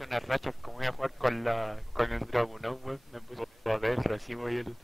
puse una racha como voy a jugar con la con el Dragunov, weón. Me puse a ver recibo y el.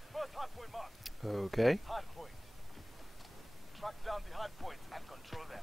Control them.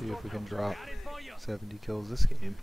See if we can drop 70 kills this game.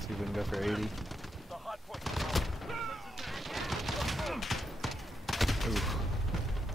See if we can go for 80. The Oof.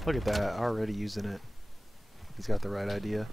Look at that, already using it. He's got the right idea.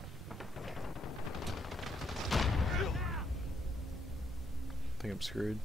Think I'm screwed.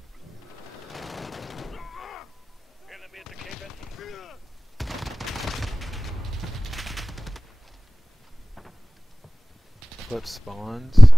Flip spawns.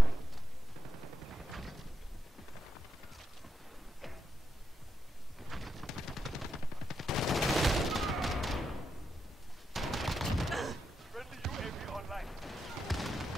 Friendly UAV online.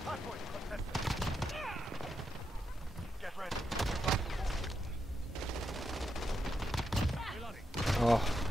Hardpoint contested. Get ready. Reloading. Oh, UAV ready. This is Falcon Allied cruise missile on the way. Control the hardpoint. Taking the hardpoint. Enemy interruption.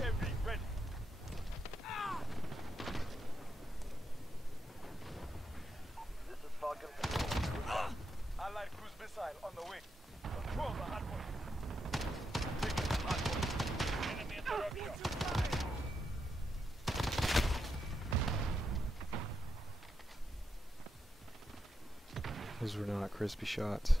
those were not crispy shots.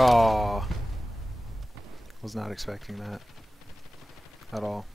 Oh, was not expecting that. At all.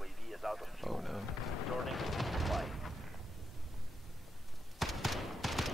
UAV is out of Oh no, Returning to flight.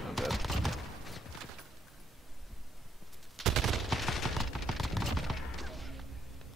I'm dead.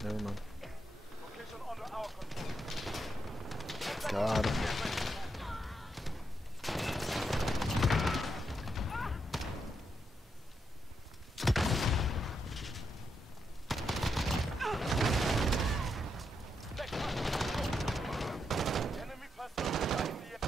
Never mind. Location under our control. God. Next hardpoint. Go. Enemy personal radar in the air.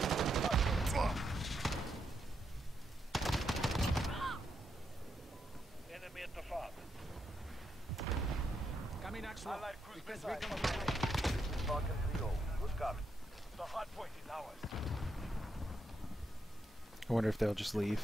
Enemy at the farm. Coming actual. Allied cruise missile recon on. Falcon 3-0. Good copy. The hardpoint is ours. I wonder if they'll just leave.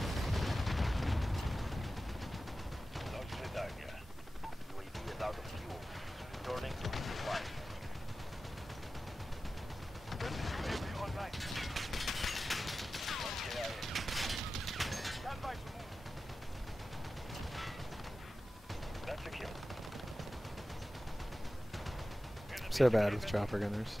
So bad with chopper gunners.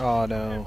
Oh no.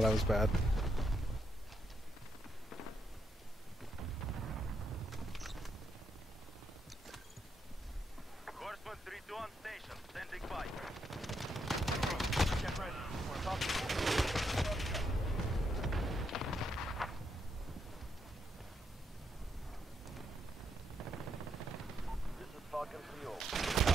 that was bad.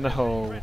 No.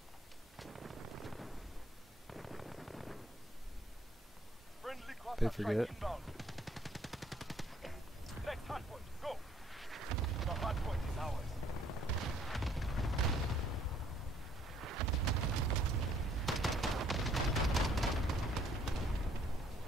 is ours.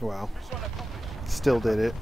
Wow. Still did it.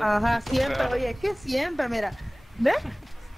Ajá, siempre, oye, es que siempre, mira, ¿ves?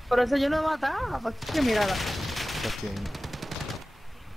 Por eso yo no mataba, porque es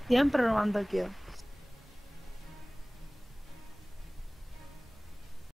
Sempre 90 kg.